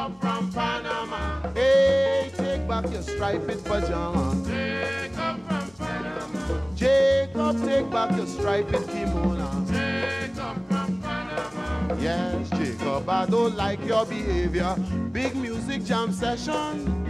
come from Panama. Hey, take back your striped pajamas. Jacob from Panama. Jacob, take back your striped kimono. Jacob from Panama. Yes, Jacob, I don't like your behavior. Big music jam session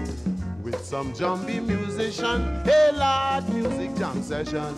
with some jumbie musician. Hey, lad, music jam session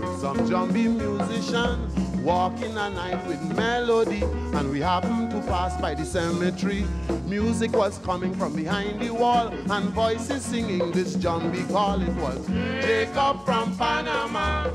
with some jumbie musician. Walking a night with melody, and we happened to pass by the cemetery. Music was coming from behind the wall, and voices singing this jumbie call. It was Jacob from Panama.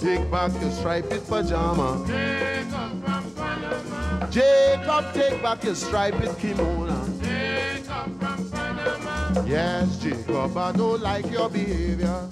Take back your striped pajama. Jacob from Panama. Jacob, take back your striped kimono. Jacob from Panama. Yes, Jacob, I don't like your behavior.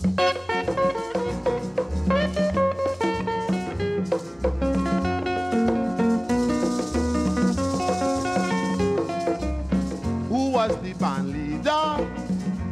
Band leader?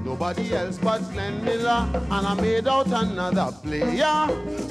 Nobody else but Glenn Miller, and I made out another player.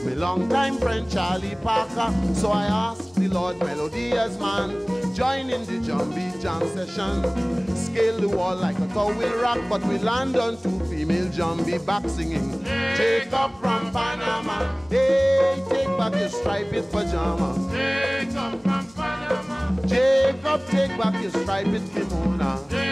My longtime friend Charlie Parker. So I asked the Lord Melodious man, join in the jumbie jam session. Scale the wall like a tall wheel rock, but we land on two female jumbie back singing. Jacob from Panama, hey, take back your striped pajama. Jacob from Panama. Jacob, take back your striped kimono.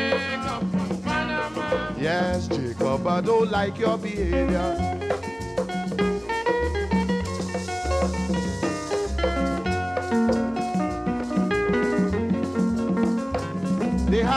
Jacob. Yes, Jacob, I don't like your behavior.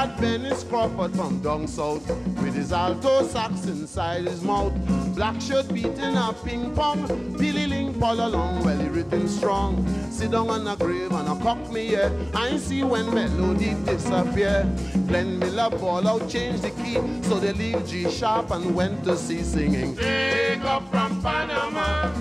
Had Dennis Crawford from down south with his alto sax inside his mouth. Black shirt beating a ping pong, Billy Ling fall along well he written strong. Sit down on a grave and a cock me yeah. I see when melody disappear. Glenn Miller ball out, change the key, so they leave G sharp and went to see singing. Jacob from Panama.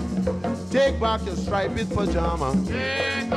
Take back your striped pajama. Jacob from Panama. Jacob,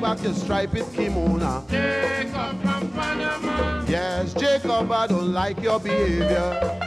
back your striped kimono. Jacob from Panama. Yes, Jacob, I don't like your behavior.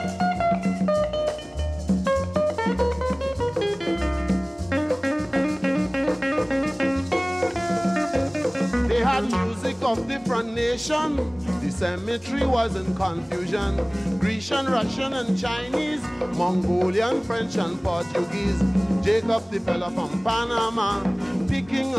They had music of different nation. The cemetery was in confusion. Grecian, Russian, and Chinese, Mongolian, French, and Portuguese. Jacob, the fella from Panama,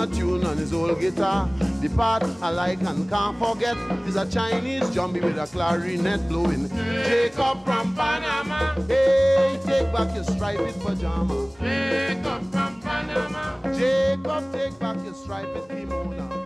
a tune on his old guitar. The part I like and can't forget is a Chinese jumbie with a clarinet blowing. Jacob from Panama, hey, take back your striped pajama. Jacob from Panama. Jacob, take back your striped kimono.